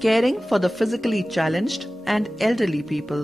Caring for the physically challenged and elderly people.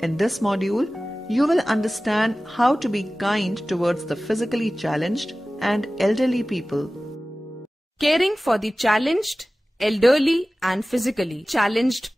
In this module, you will understand how to be kind towards the physically challenged and elderly people. Caring for the challenged, elderly, and physically challenged.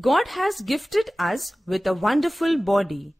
God has gifted us with a wonderful body.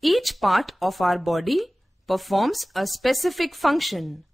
Each part of our body performs a specific function.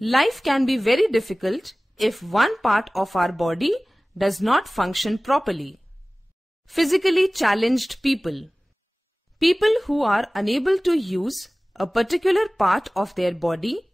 Life can be very difficult if one part of our body does not function properly. Physically challenged people. People who are unable to use a particular part of their body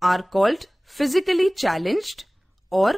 are called physically challenged or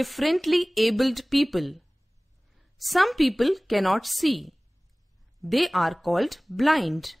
differently abled people. Some people cannot see. They are called blind.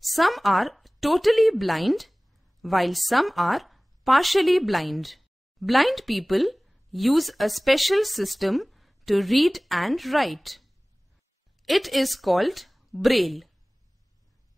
Some are totally blind while some are partially blind. Blind people use a special system to read and write. It is called Braille.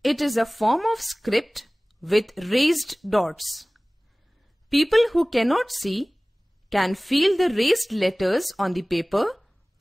It is a form of script with raised dots. People who cannot see can feel the raised letters on the paper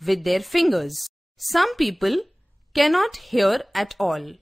with their fingers. Some people cannot hear at all.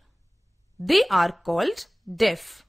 They are called deaf.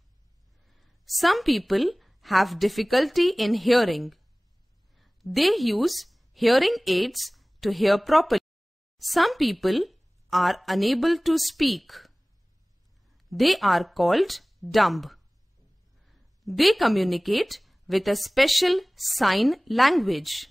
Some people have difficulty in hearing. They use hearing aids to hear properly. Some people are unable to speak. They are called dumb. They communicate with a special sign language.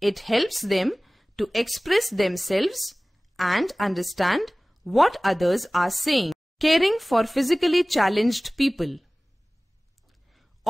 It helps them to express themselves and understand what others are saying. Caring for physically challenged people.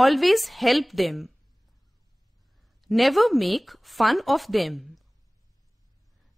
Always help them. Never make fun of them.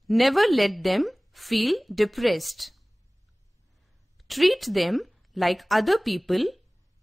Never let them feel depressed. Treat them like other people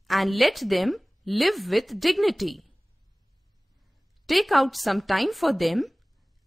and let them live with dignity. Take out some time for them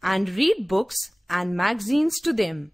and read books and magazines to them.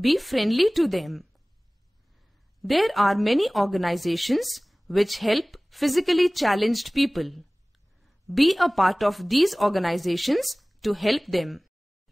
Be friendly to them. There are many organizations which help physically challenged people. Be a part of these organizations to help them.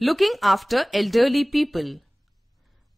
Looking after elderly people.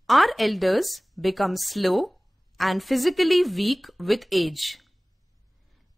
Our elders become slow and physically weak with age.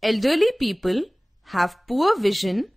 Elderly people have poor vision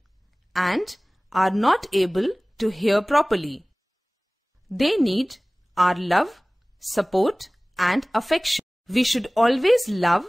and are not able to hear properly. They need our love, support and affection. We should always love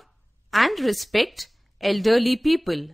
and respect elderly people.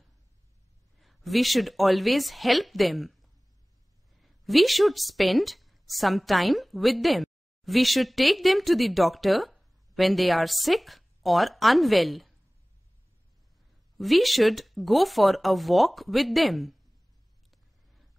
We should always help them. We should spend some time with them. We should take them to the doctor when they are sick or unwell. We should go for a walk with them.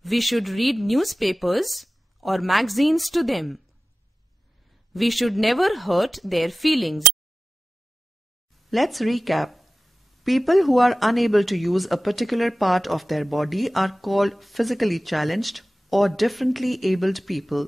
We should read newspapers or magazines to them. We should never hurt their feelings. Let's recap. People who are unable to use a particular part of their body are called physically challenged or differently abled people.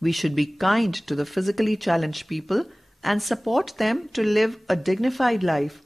We should be kind to the physically challenged people and support them to live a dignified life.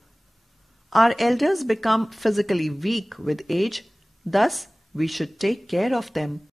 Our elders become physically weak with age, thus, we should take care of them.